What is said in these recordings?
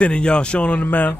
Sending y'all Sean on the mound.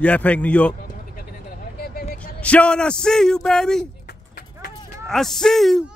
Yaphank, New York. Sean, I see you, baby. I see you.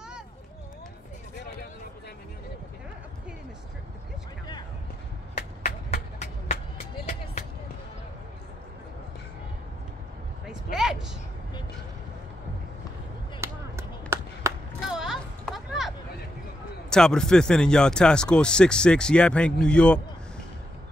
Top of the fifth inning, y'all. Tie score 6-6. Yaphank, New York.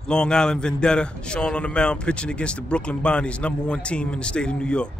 Long Island Vendetta. Sean on the mound pitching against the Brooklyn Bonnies, number one team in the state of New York.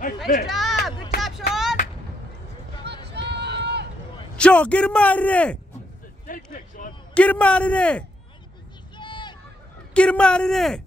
Nice job. Good job, Sean. Sean, get him out of there. Get him out of there. Get him out of there.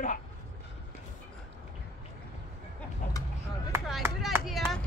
Oh, good try. Good idea.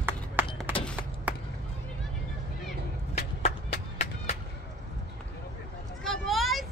Let's go, boys.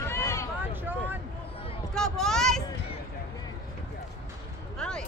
Come on, Sean. Let's go, boys. Ollie.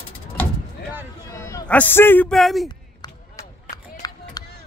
You got it, Sean. I see you, baby.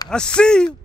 I see you.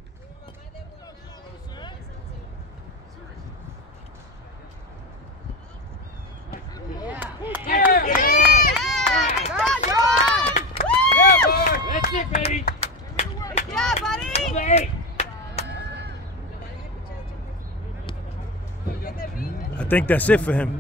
I think that's it for him.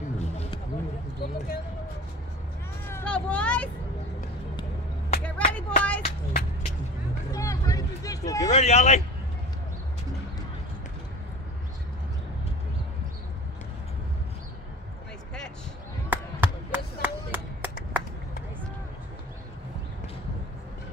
Go, boys! Get ready, boys! Go, get ready, Ollie. Nice pitch.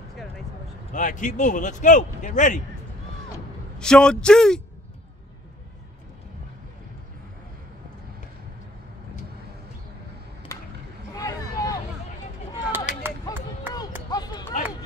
He's got a nice. All right, keep moving. Let's go. Get ready. Sean G.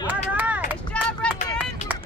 All right! Nice job, Brendan! Good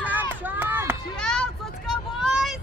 job, Sean! Two outs! Let's go, boys!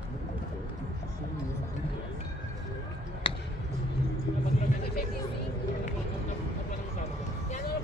Ya no lo puedo usar más. 70 hoy, 10 mañana. Vamos a usarlo todos. Fueron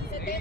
Nice pitch. Go, Sean! Go,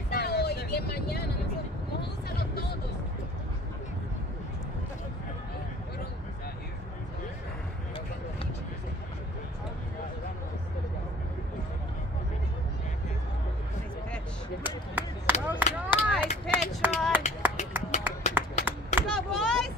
boys!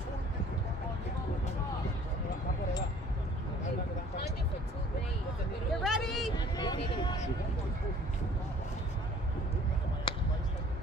under for two days. Get ready!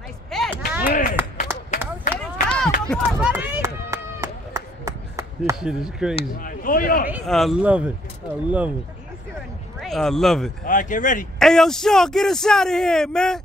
Nice pitch! Hey. Hit go! One more, buddy! This shit is crazy. All right. I love it. I love it. He's doing great. I love it. All right, get ready. Hey, yo, Sean, get us out of here, man.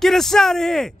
Get us out of here.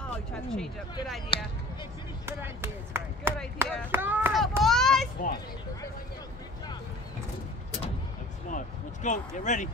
Oh, he tried to change up. Good idea. Good idea. Good idea. Go, boys! Come on. Come on. Let's go. Get ready.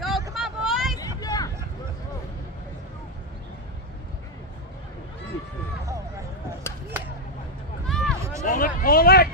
Go, come on, boys! Pull it. Pull it.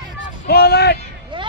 Pull it. Yeah!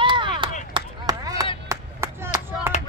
All right. Good job, Sean.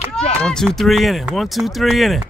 Good job. One, two, three in it. One, two, three in it.